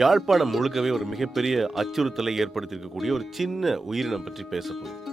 யாழ்ப்பாணம் முழுக்கவே ஒரு மிகப்பெரிய அச்சுறுத்தலை ஏற்படுத்தியிருக்கக்கூடிய ஒரு சின்ன உயிரினம் பற்றி பேச போகுது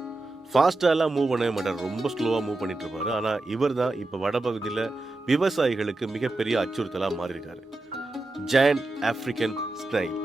ஃபாஸ்ட்டாலாம் மூவ் பண்ணவே மாட்டார். ரொம்ப ஸ்லோவாக மூவ் பண்ணிட்டு இருப்பாரு ஆனால் இவர் தான் இப்போ வடபகுதியில் விவசாயிகளுக்கு மிகப்பெரிய அச்சுறுத்தலாக மாறியிருக்காரு. ஜாயண்ட் ஆஃப்ரிக்கன் ஸ்னைல்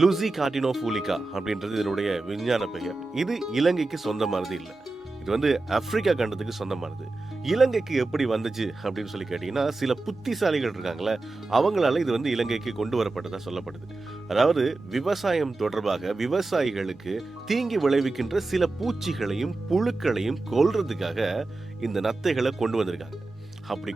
லூசி கார்டினோ ஃபூலிகா அப்படின்றது இதனுடைய விஞ்ஞான பெயர். இது இலங்கைக்கு சொந்தமானது இல்லை. இது வந்து ஆப்பிரிக்கா கண்டத்துக்கு சொந்தமானது. இலங்கைக்கு எப்படி வந்துச்சு அப்படின்னு சொல்லி கேட்டீங்கன்னா சில புத்திசாலிகள் இருக்காங்களே அவங்களால இது வந்து இலங்கைக்கு கொண்டு வரப்பட்டதா சொல்லப்படுது. அதாவது விவசாயம் தொடர்பாக விவசாயிகளுக்கு தீங்கி விளைவிக்கின்ற சில பூச்சிகளையும் புழுக்களையும் கொல்றதுக்காக இந்த நத்தைகளை கொண்டு வந்திருக்காங்க. அப்படி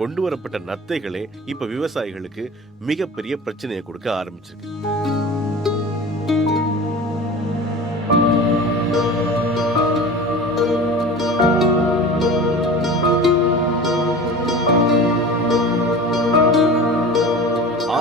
கொண்டு வரப்பட்ட நத்தைகளே இப்ப விவசாயிகளுக்கு மிகப்பெரிய பிரச்சனையை கொடுக்க ஆரம்பிச்சிருக்கு.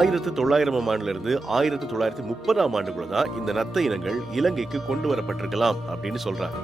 ஆயிரத்து தொள்ளாயிரமாம் ஆண்டுல இருந்து ஆயிரத்து தொள்ளாயிரத்தி முப்பதாம் ஆண்டுக்குள்ள தான் இந்த நத்தை இனங்கள் இலங்கைக்கு கொண்டு வரப்பட்டிருக்கலாம் அப்படின்னு சொல்றாங்க.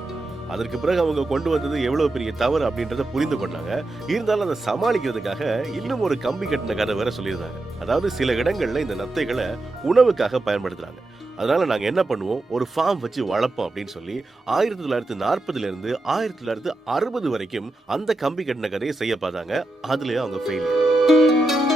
அதற்கு பிறகு அவங்க கொண்டு வந்தது எவ்வளவு பெரிய தவறு அப்படின்றத புரிந்து கொண்டாங்க. இருந்தாலும் அதை சமாளிக்கிறதுக்காக இன்னும் ஒரு கம்பி கட்டின கதை வேற சொல்லியிருந்தாங்க. அதாவது சில இடங்கள்ல இந்த நத்தைகளை உணவுக்காக பயன்படுத்துறாங்க. அதனால நாங்க என்ன பண்ணுவோம்? ஒரு ஃபார்ம் வச்சு வளர்ப்போம் அப்படின்னு சொல்லி ஆயிரத்தி தொள்ளாயிரத்தி நாற்பதுல இருந்து ஆயிரத்தி தொள்ளாயிரத்தி அறுபது வரைக்கும் அந்த கம்பி கட்டின கதையை செய்ய பார்த்தாங்க. அதுலயும் அவங்க ஃபெயிலியர்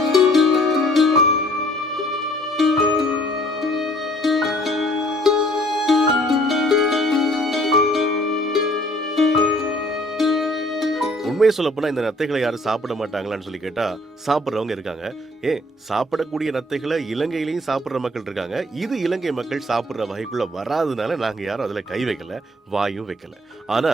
உண்மையை சொல்லப்போனால் இந்த நத்தைகளை யாரும் சாப்பிட மாட்டாங்களான்னு சொல்லி கேட்டால் சாப்பிட்றவங்க இருக்காங்க. ஏ சாப்பிடக்கூடிய நத்தைகளை இலங்கையிலையும் சாப்பிட்ற மக்கள் இருக்காங்க. இது இலங்கை மக்கள் சாப்பிட்ற வகைக்குள்ள வராதனால நாங்க யாரும் அதுல கை வைக்கல வாயும் வைக்கல. ஆனா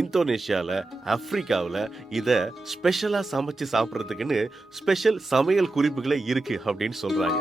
இந்தோனேஷியாவில் ஆப்பிரிக்காவில் இத ஸ்பெஷலாக சமைச்சு சாப்பிட்றதுக்குன்னு ஸ்பெஷல் சமையல் குறிப்புகளே இருக்கு அப்படின்னு சொல்றாங்க.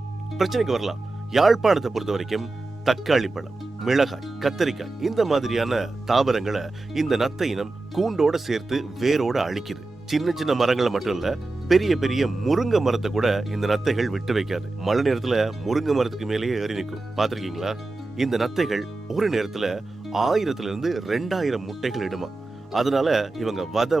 பிரச்சனைக்கு வரலாம். யாழ்ப்பாணத்தை பொறுத்த வரைக்கும் தக்காளி பழம் மிளகாய் கத்தரிக்காய் இந்த மாதிரியான தாவரங்களை இந்த நத்தை இனம் கூண்டோட சேர்த்து வேரோட அழிக்குது. சின்ன சின்ன மரங்களை மட்டும் இல்ல பெரிய பெரிய முருங்கை மரத்தை கூட இந்த நத்தைகள் விட்டு வைக்காது. மழை நேரத்துல முருங்கை மரத்துக்கு மேலேயே ஏறி நிற்கும். பாத்திருக்கீங்களா இந்த நத்தைகள் ஒரு நேரத்துல ஆயிரத்துல இருந்து ரெண்டாயிரம் முட்டைகள் இடுமா. அதனால இவங்க வத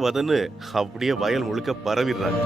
வதன்னு அப்படியே வயல் முழுக்க பரவிடுறாங்க.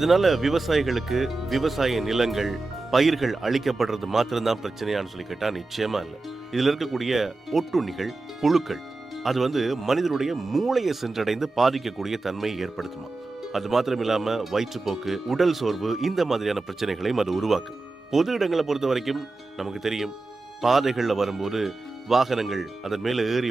இதனால விவசாயிகளுக்கு விவசாய நிலங்கள் பயிர்கள் அழிக்கப்படுறது மாத்திரம்தான் பிரச்சனையான்னு சொல்லி கேட்டால் நிச்சயமா இல்லை. இதில் இருக்கக்கூடிய ஒட்டுண்ணிகள் புழுக்கள் அது வந்து மனிதனுடைய மூளையை சென்றடைந்து பாதிக்கக்கூடிய தன்மையை ஏற்படுத்துமா. அது மாத்திரம் இல்லாம வயிற்றுப்போக்கு உடல் சோர்வு இந்த மாதிரியான பிரச்சனைகளையும் அது உருவாக்கும் பொது இடங்களை பொறுத்த வரைக்கும் நமக்கு தெரியும் பாதைகளில் வரும்போது வாகனங்கள் அதன் மேலே ஏறி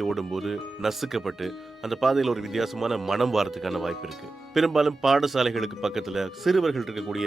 ஓடும்போது நசுக்கப்பட்டு அந்த பாதையில் ஒரு வித்தியாசமான மனம் வாரத்துக்கான வாய்ப்பு இருக்கு. பெரும்பாலும் பாடசாலைகளுக்கு பக்கத்துல சிறுவர்கள் இருக்கக்கூடிய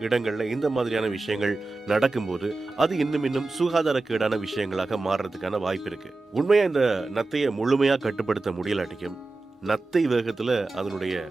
இடங்கள்ல இந்த மாதிரியான விஷயங்கள் நடக்கும்போது அது இன்னும் இன்னும் சுகாதாரக்கேடான விஷயங்களாக மாறுறதுக்கான வாய்ப்பு இருக்கு. உண்மையா இந்த நத்தையை முழுமையா கட்டுப்படுத்த முடியலாட்டிக்கும் நத்தை வேகத்துல அதனுடைய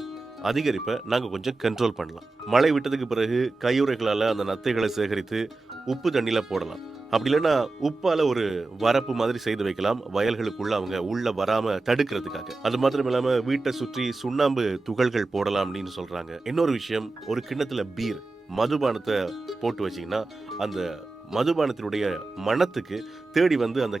அதிகரிப்பை நாங்க கொஞ்சம் கண்ட்ரோல் பண்ணலாம். மழை விட்டதுக்கு பிறகு கையுறைகளால் அந்த நத்தைகளை சேகரித்து உப்பு தண்ணியில் போடலாம். அப்படி இல்லைன்னா உப்பால ஒரு வரப்பு மாதிரி செய்து வைக்கலாம். வயல்களுக்குள்ள அவங்க உள்ள வராம தடுக்கிறதுக்காக. அது மாத்திரம் இல்லாம வீட்டை சுற்றி சுண்ணாம்பு துகள்கள் போடலாம் அப்படின்னு சொல்றாங்க. இன்னொரு விஷயம் ஒரு கிண்ணத்துல பீர் மதுபானத்தை போட்டு வச்சீங்கன்னா அந்த மதுபானத்தினுடைய மணத்துக்கு தேடி வந்து அந்த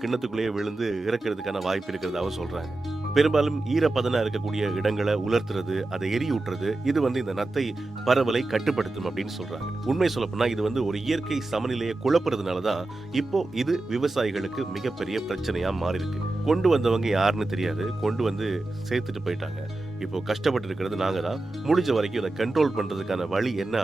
கிண்ணத்துக்குள்ளேயே விழுந்து இறக்கிறதுக்கான வாய்ப்பு இருக்கிறதாக சொல்றாங்க. பெரும்பாலும் ஈரப்பதனா இருக்கக்கூடிய இடங்களை உலர்த்துறது அதை எரியூட்டுறது இது வந்து இந்த நத்தை பரவலை கட்டுப்படுத்தும் அப்படின்னு சொல்றாங்க. உண்மை சொல்லப்போனா இது வந்து ஒரு இயற்கை சமநிலையை குழப்புறதுனால தான் இப்போ இது விவசாயிகளுக்கு மிகப்பெரிய பிரச்சனையா மாறி இருக்கு கொண்டு வந்தவங்க யாருன்னு தெரியாது. கொண்டு வந்து சேர்த்துட்டு போயிட்டாங்க. இப்போ கஷ்டப்பட்டு இருக்கிறது நாங்க தான். முடிஞ்ச வரைக்கும் இதை கண்ட்ரோல் பண்றதுக்கான வழி என்ன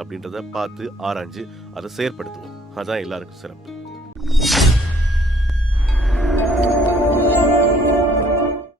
அப்படின்றத பார்த்து ஆராய்ஞ்சு அதை செயற்படுத்துவோம். அதான் எல்லாருக்கும் சிறப்பு.